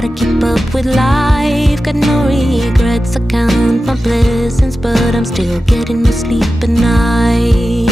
Got to keep up with life. Got no regrets, I count my blessings, but I'm still getting no sleep at night.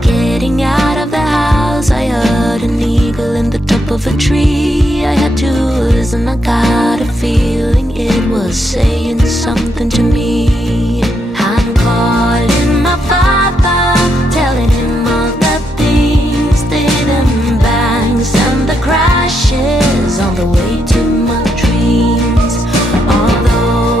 Getting out of the house, I heard an eagle in the top of a tree. I had to listen, I got a feeling it was saying something.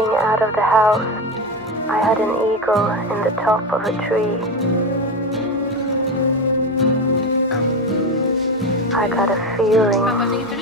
getting out of the house, I had an eagle in the top of a tree. I got a feeling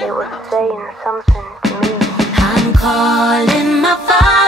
it was saying something to me. I'm calling my father.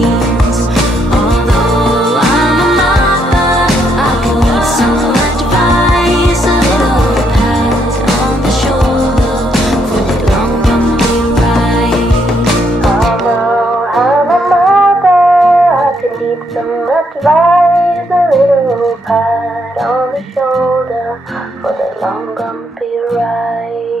Some much lies a little pat on the shoulder for the long bumpy ride.